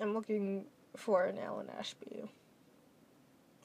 I'm looking for an Alan Ashby.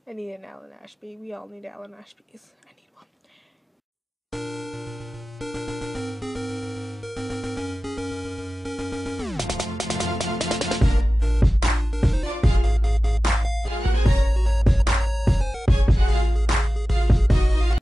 I need an Alan Ashby. We all need Alan Ashbys. I need one.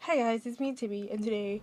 Hi guys, it's me Tibby, and today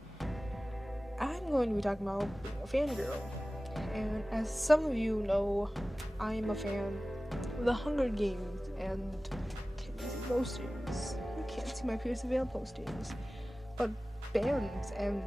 I'm going to be talking about fangirl. And as some of you know, I am a fan of the Hunger Games and posters. You can't see my Pierce Veil posters, but bands and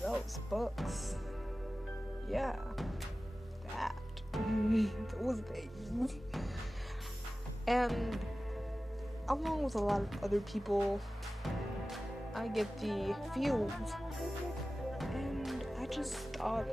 what else? Books. Yeah, that. Those things. And along with a lot of other people, I get the feels. Just thought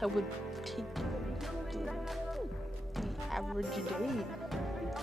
I would take the, the average day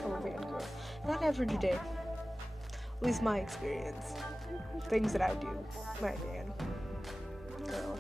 of a fangirl. Not average day. At least my experience. Things that I do. My fan. Girl.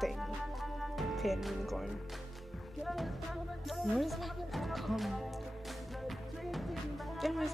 Thing. Fan unicorn. Where does that come? Anyways,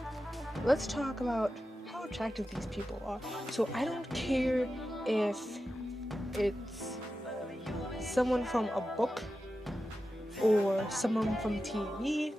let's talk about how attractive these people are. So I don't care if it's someone from a book or someone from TV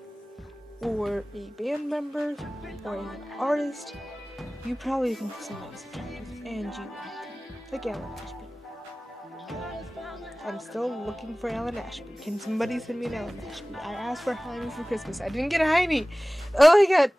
or a band member or an artist. You probably think someone's attractive and you like Alan Ashby. I'm still looking for Alan Ashby. Can somebody send me an Alan Ashby? I asked for Jaime for Christmas. I didn't get a Jaime. Oh my god.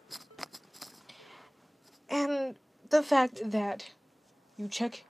And the fact that you check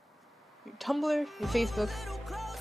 your Tumblr, your Facebook,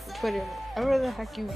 your Twitter, whatever the heck you use,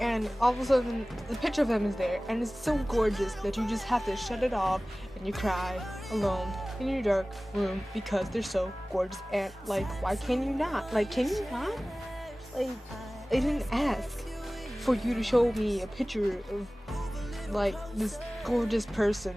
and all of a sudden the picture of them is there, and it's so gorgeous that you just have to shut it off and you cry alone in your dark room because they're so gorgeous. And like, why can you not? Like, can you not? Like, I didn't ask for you to show me a picture of like this gorgeous person,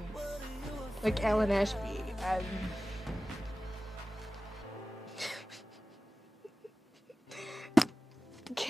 like Alan Ashby, and.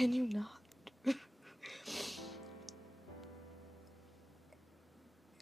Can you not?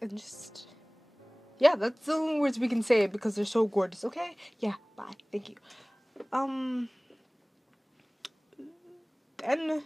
and just. Yeah, that's the only words we can say because they're so gorgeous, okay? Yeah, bye. Thank you. Um. Then.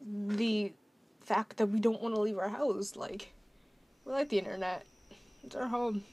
The fact that we don't want to leave our house. Like, we like the internet. It's our home.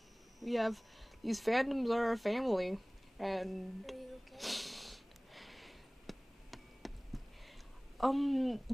We have. These fandoms are our family. And. Um.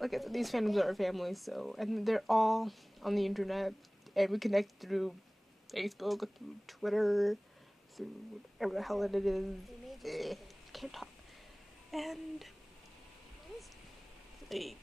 like I said, these fandoms are our family, so and they're all on the internet, and we connect through Facebook, through Twitter, through whatever the hell it is. Eh, can't talk. And like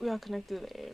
we all connected there.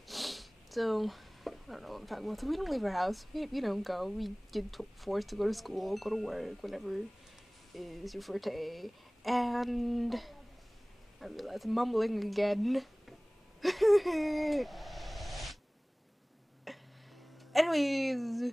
So I don't know what I'm talking about. So we don't leave our house. We we don't go. We get forced to go to school, go to work, whatever is your forte. And I realize I'm mumbling again. Anyways,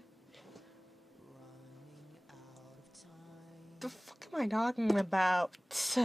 the fuck am I talking about?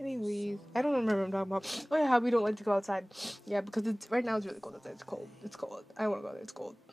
Anyways, I don't remember what I'm talking about. Oh yeah, how we don't like to go outside. Yeah, because it's right now it's really cold outside. It's cold. It's cold. I don't want to go there. It's cold. Cold.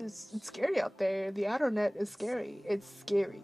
It's, it's scary out there. The internet is scary. It's scary.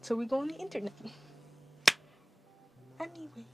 So we go on the internet. Anyway.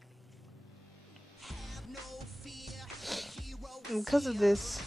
And because of this,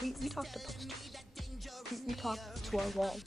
we, we talk to. We, we talk to our walls.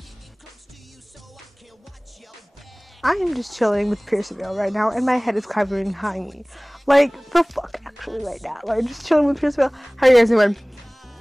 I am just chilling with Pierce the Veil right now, and my head is covering behind me. Like, the fuck, actually, right now. Like, just chilling with Pierce the Veil. How are you guys doing?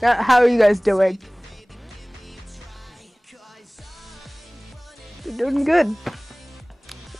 Uh, how are you guys doing? You're doing good.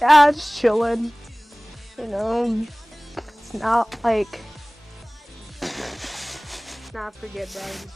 Yeah, just chilling. You know, it's not like. Not forget that.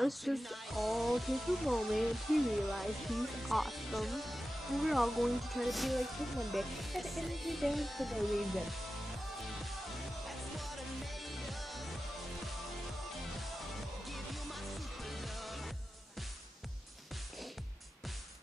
Let's just all take a moment to realize he's awesome. We're all going to try to be like him one day. At the end of the day, for no reason.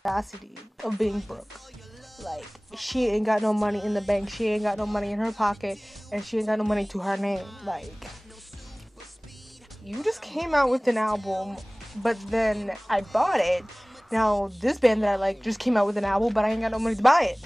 Audacity of being broke. Like she ain't got no money in the bank, she ain't got no money in her pocket, and she ain't got no money to her name. Like you just came out with an album, but then I bought it. Now this band that I like just came out with an album, but I ain't got no money to buy it.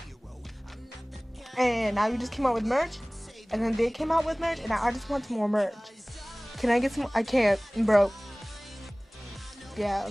And now you just came out with merch, and then they came out with merch, and I just want some more merch. Can I get some? I can't, broke. Yeah.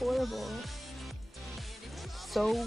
Horrible. So,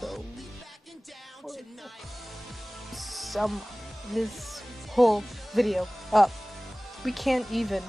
so horrible. Sum this whole video up. We can't even.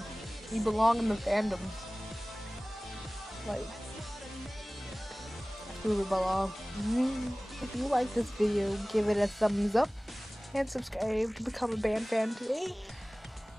We belong in the fandoms. Like, we belong. Mm-hmm. If you like this video, give it a thumbs up and subscribe to become a band fan today.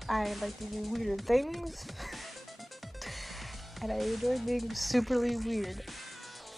I like to do weird things. and I enjoy being superly weird.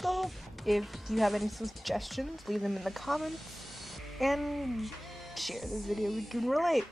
So, if you have any suggestions, leave them in the comments. And share this video we can relate.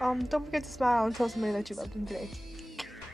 Um, don't forget to smile and tell somebody that you love them today.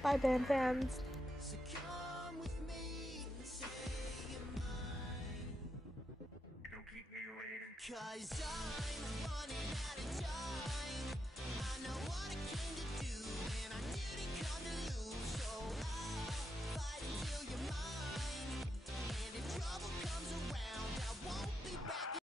Bye, band fans.